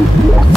now.